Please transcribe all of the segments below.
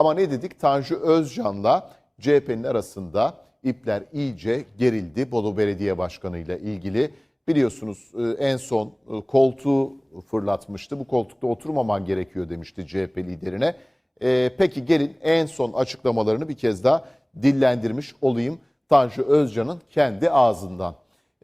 Ama ne dedik? Tanju Özcan'la CHP'nin arasında ipler iyice gerildi. Bolu Belediye Başkanı ile ilgili. Biliyorsunuz e, en son e, koltuğu fırlatmıştı. Bu koltukta oturmaman gerekiyor demişti CHP liderine. E, Peki gelin en son açıklamalarını bir kez daha dillendirmiş olayım. Tanju Özcan'ın kendi ağzından.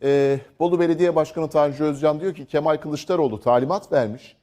E, Bolu Belediye Başkanı Tanju Özcan diyor ki Kemal Kılıçdaroğlu talimat vermiş.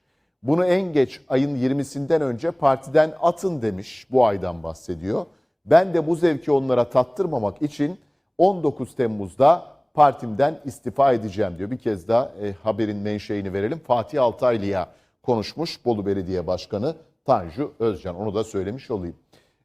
Bunu en geç ayın 20'sinden önce partiden atın demiş. Bu aydan bahsediyor. Ben de bu zevki onlara tattırmamak için 19 Temmuz'da partimden istifa edeceğim diyor. Bir kez daha e, haberin menşeini verelim. Fatih Altaylı'ya konuşmuş Bolu Belediye Başkanı Tanju Özcan. Onu da söylemiş olayım.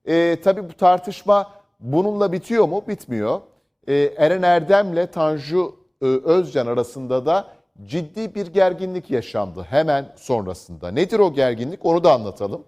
E, tabii bu tartışma bununla bitiyor mu? Bitmiyor. E, Eren Erdem'le Tanju e, Özcan arasında da ciddi bir gerginlik yaşandı hemen sonrasında. Nedir o gerginlik? Onu da anlatalım.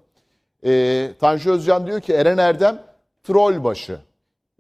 E, Tanju Özcan diyor ki Eren Erdem troll başı.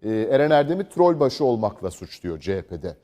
E, Eren Erdem'i troll başı olmakla suçluyor CHP'de.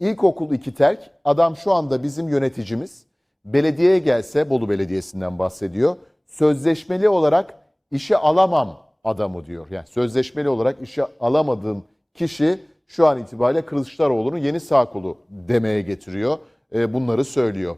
İlkokul iki terk, adam şu anda bizim yöneticimiz. Belediyeye gelse, Bolu Belediyesi'nden bahsediyor. Sözleşmeli olarak işe alamam adamı diyor. Yani sözleşmeli olarak işe alamadığım kişi şu an itibariyle Kılıçdaroğlu'nun yeni sağ kolu demeye getiriyor. E, bunları söylüyor.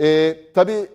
E, tabii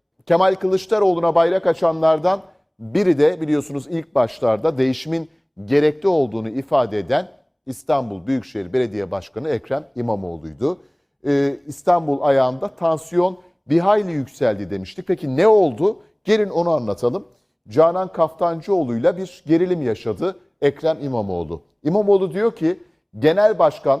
Kemal Kılıçdaroğlu'na bayrak açanlardan biri de biliyorsunuz ilk başlarda değişimin gerekli olduğunu ifade eden İstanbul Büyükşehir Belediye Başkanı Ekrem İmamoğlu'ydu. Ee, İstanbul ayağında tansiyon bir hayli yükseldi demiştik. Peki ne oldu? Gelin onu anlatalım. Canan Kaftancıoğlu'yla bir gerilim yaşadı Ekrem İmamoğlu. İmamoğlu diyor ki genel başkan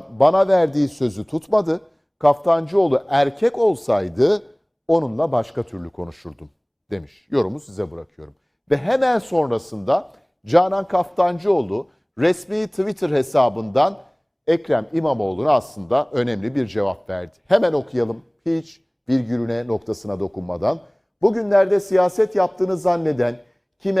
bana verdiği sözü tutmadı. Kaftancıoğlu erkek olsaydı onunla başka türlü konuşurdum demiş. Yorumu size bırakıyorum. Ve hemen sonrasında Canan Kaftancıoğlu resmi Twitter hesabından Ekrem İmamoğlu'na aslında önemli bir cevap verdi. Hemen okuyalım hiç virgülüne noktasına dokunmadan. Bugünlerde siyaset yaptığını zanneden kimi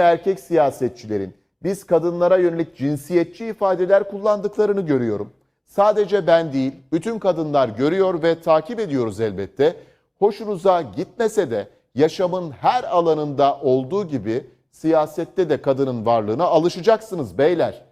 erkek siyasetçilerin biz kadınlara yönelik cinsiyetçi ifadeler kullandıklarını görüyorum. Sadece ben değil, bütün kadınlar görüyor ve takip ediyoruz elbette. Hoşunuza gitmese de yaşamın her alanında olduğu gibi siyasette de kadının varlığına alışacaksınız beyler.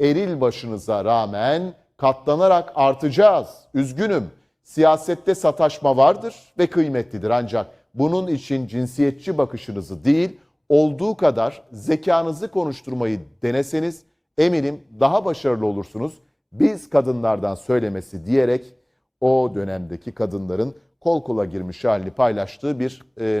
Eril başınıza rağmen katlanarak artacağız. Üzgünüm. Siyasette sataşma vardır ve kıymetlidir ancak bunun için cinsiyetçi bakışınızı değil, olduğu kadar zekanızı konuşturmayı deneseniz eminim daha başarılı olursunuz. Biz kadınlardan söylemesi diyerek o dönemdeki kadınların kol kola girmiş halini paylaştığı bir e,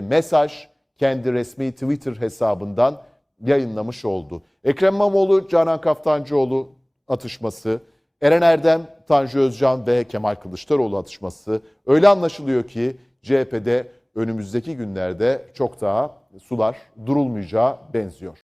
mesaj kendi resmi Twitter hesabından yayınlamış oldu. Ekrem İmamoğlu, Canan Kaftancıoğlu atışması, Eren Erdem, Tanju Özcan ve Kemal Kılıçdaroğlu atışması öyle anlaşılıyor ki CHP'de önümüzdeki günlerde çok daha sular durulmayacağı benziyor.